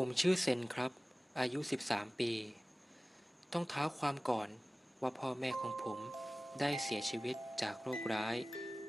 ผมชื่อเซนครับ อายุ 13 ปี ต้องเท้าความก่อนว่าพ่อแม่ของผมได้เสียชีวิตจากโรคร้าย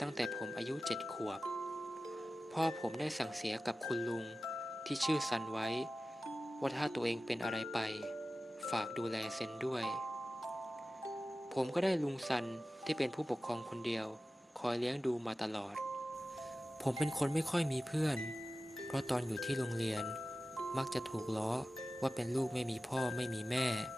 ตั้งแต่ผมอายุ7ขวบ พ่อผมได้สั่งเสียกับคุณลุงที่ชื่อซันไว้ ว่าถ้าตัวเองเป็นอะไรไป ฝากดูแลเซนด้วย ผมก็ได้ลุงซันที่เป็นผู้ปกครองคนเดียว คอยเลี้ยงดูมาตลอด ผมเป็นคนไม่ค่อยมีเพื่อน เพราะตอนอยู่ที่โรงเรียน มักจะถูกล้อว่าเป็นลูกไม่มีพ่อไม่มีแม่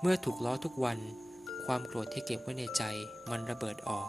เมื่อถูกล้อทุกวัน ความโกรธที่เก็บไว้ในใจมันระเบิดออก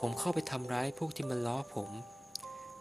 ผมเข้าไปทำร้ายพวกที่มันล้อผม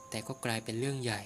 แต่ก็กลายเป็นเรื่องใหญ่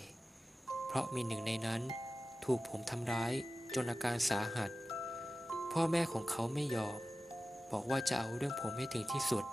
เพราะมีหนึ่งในนั้นถูกผมทำร้ายจนอาการสาหัส พ่อแม่ของเขาไม่ยอม บอกว่าจะเอาเรื่องผมให้ถึงที่สุด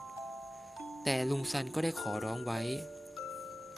แต่ลุงซันก็ได้ขอร้องไว้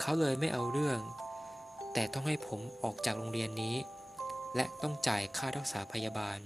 เขาเลยไม่เอาเรื่อง แต่ต้องให้ผมออกจากโรงเรียนนี้ และต้องจ่ายค่ารักษาพยาบาล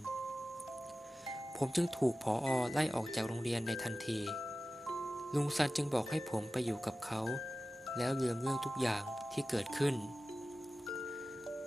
ผมจึงถูกผออไล่ออกจากโรงเรียนในทันที ลุงซันจึงบอกให้ผมไปอยู่กับเขา แล้วลืมเรื่องทุกอย่างที่เกิดขึ้น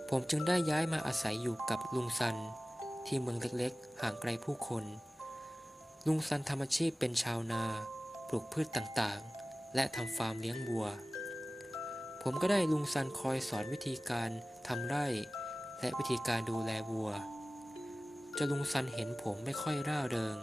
ผมจึงได้ย้ายมาอาศัยอยู่กับลุงซันที่เมืองเล็กๆ ห่างไกลผู้คน ลุงซันทำอาชีพเป็นชาวนา ปลูกพืชต่างๆ และทำฟาร์มเลี้ยงวัว ผมก็ได้ลุงซันคอยสอนวิธีการทำไร่ และวิธีการดูแลวัวจนลุงซันเห็นผมไม่ค่อยร่าเริง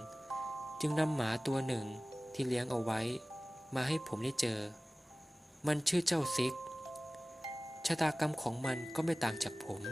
จึงนำหมาตัวหนึ่งที่เลี้ยงเอาไว้ มาให้ผมได้เจอ มันชื่อเจ้าซิก ชะตากรรมของมันก็ไม่ต่างจากผม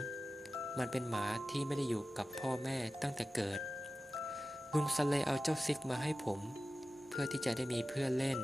มันเป็นหมาที่ไม่ได้อยู่กับพ่อแม่ตั้งแต่เกิด ลุงซันเลยเอาเจ้าซิกมาให้ผม เพื่อที่จะได้มีเพื่อนเล่น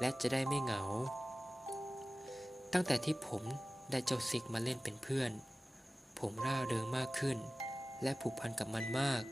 และจะได้ไม่เหงา ตั้งแต่ที่ผมได้เจ้าซิกมาเล่นเป็นเพื่อน ผมร่าเริงมากขึ้น และผูกพันกับมันมาก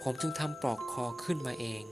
ผมจึงทำปลอกคอขึ้นมาเอง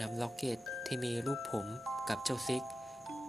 นำล็อกเก็ตที่มีรูปผมกับเจ้าซิก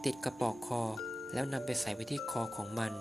ติดกระปลอกคอแล้วนำไปใส่ไว้ที่คอของมัน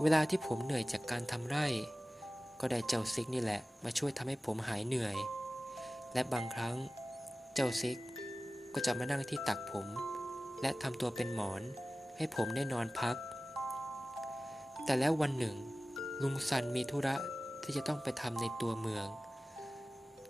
เวลาที่ผมเหนื่อยจากการทำไร่ ก็ได้เจ้าซิกนี่แหละมาช่วยทำให้ผมหายเหนื่อย และบางครั้งเจ้าซิกก็จะมานั่งที่ตักผม และทำตัวเป็นหมอน ให้ผมได้นอนพัก แต่แล้ววันหนึ่ง ลุงซันมีธุระที่จะต้องไปทำในตัวเมือง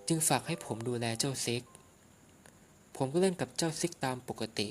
จึงฝากให้ผมดูแลเจ้าซิก ผมก็เล่นกับเจ้าซิกตามปกติ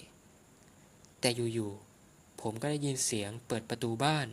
แต่อยู่ๆผมก็ได้ยินเสียงเปิดประตูบ้าน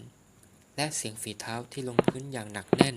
และเสียงฝีเท้าที่ลงพื้นอย่างหนักแน่น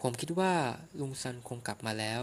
ผมคิดว่าลุงซันคงกลับมาแล้ว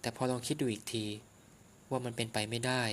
แต่พอลองคิดดูอีกทีว่ามันเป็นไปไม่ได้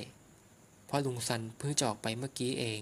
ราะลุงซันเพิ่งจอกไปเมื่อกี้เอง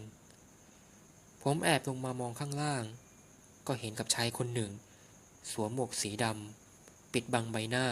ผมแอบลงมามองข้างล่าง ก็เห็นกับชายคนหนึ่ง สวมหมวกสีดำปิดบังใบหน้า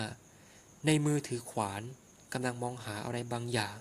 ในมือถือขวานกำลังมองหาอะไรบางอย่าง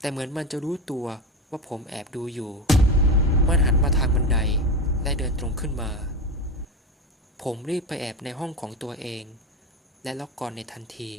แต่เหมือนมันจะรู้ตัวว่าผมแอบดูอยู่ มันหันมาทางบันไดและเดินตรงขึ้นมา ผมรีบไปแอบในห้องของตัวเอง และล็อกกรอนในทันที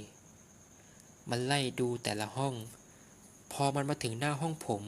มันไล่ดูแต่ละห้อง พอมันมาถึงหน้าห้องผม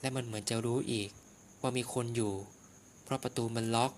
และมันเหมือนจะรู้อีกว่ามีคนอยู่ เพราะประตูมันล็อก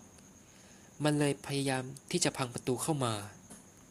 มันเลยพยายามที่จะพังประตูเข้ามา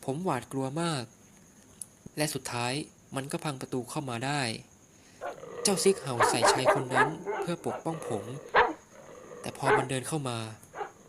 ผมหวาดกลัวมาก และสุดท้ายมันก็พังประตูเข้ามาได้ เจ้าซิกเห่าใส่ชายคนนั้นเพื่อปกป้องผม แต่พอมันเดินเข้ามา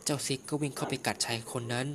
เจ้าซิกก็วิ่งเข้าไปกัดชายคนนั้น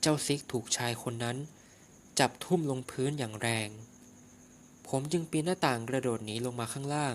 เจ้าซิกถูกชายคนนั้น จับทุ่มลงพื้นอย่างแรง ผมจึงปีนหน้าต่างกระโดดหนีลงมาข้างล่าง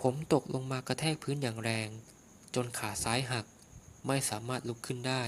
ผมตกลงมากระแทกพื้นอย่างแรง จนขาซ้ายหักไม่สามารถลุกขึ้นได้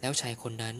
แล้วชายคนนั้น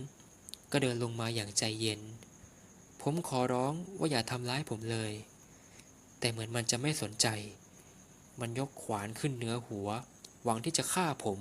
ก็เดินลงมาอย่างใจเย็น ผมขอร้องว่าอย่าทำร้ายผมเลย แต่เหมือนมันจะไม่สนใจ มันยกขวานขึ้นเหนือหัว หวังที่จะฆ่าผม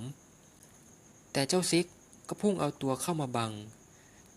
แต่เจ้าซิกก็พุ่งเอาตัวเข้ามาบัง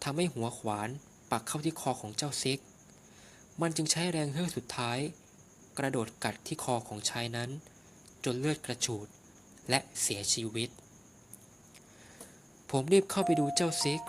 ทำให้หัวขวานปักเข้าที่คอของเจ้าซิก มันจึงใช้แรงเฮือกสุดท้าย กระโดดกัดที่คอของชายนั้น จนเลือดกระฉูด และเสียชีวิต ผมรีบเข้าไปดูเจ้าซิก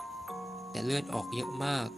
แต่เลือดออกเยอะมาก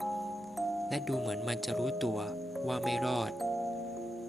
และดูเหมือนมันจะรู้ตัวว่าไม่รอด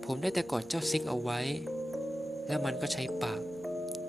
ผมได้แต่กอดเจ้าซิกเอาไว้ และมันก็ใช้ปาก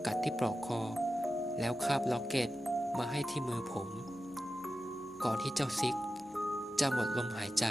กัดที่ปลอกคอ แล้วคาบล็อกเก็ตมาให้ที่มือผม ก่อนที่เจ้าซิกจะหมดลมหายใจ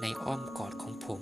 ในอ้อมกอดของผม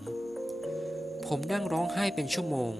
ผมนั่งร้องไห้เป็นชั่วโมง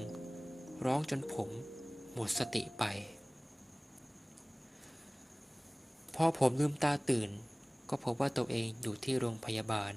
ร้องจนผมหมดสติไป พอผมลืมตาตื่น ก็พบว่าตัวเองอยู่ที่โรงพยาบาล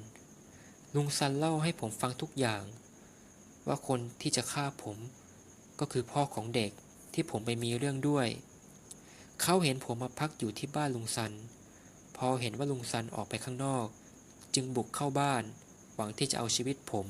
ลุงซันเล่าให้ผมฟังทุกอย่าง ว่าคนที่จะฆ่าผมก็คือพ่อของเด็กที่ผมไปมีเรื่องด้วย เขาเห็นผมมาพักอยู่ที่บ้านลุงซัน พอเห็นว่าลุงซันออกไปข้างนอก จึงบุกเข้าบ้าน หวังที่จะเอาชีวิตผม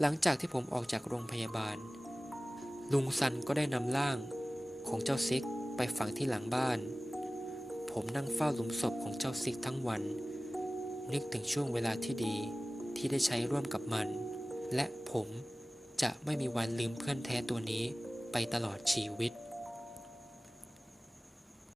หลังจากที่ผมออกจากโรงพยาบาล ลุงซันก็ได้นำร่างของเจ้าซิกไปฝังที่หลังบ้าน ผมนั่งเฝ้าหลุมศพของเจ้าซิกทั้งวัน นึกถึงช่วงเวลาที่ดีที่ได้ใช้ร่วมกับมัน และผมจะไม่มีวันลืมเพื่อนแท้ตัวนี้ไปตลอดชีวิต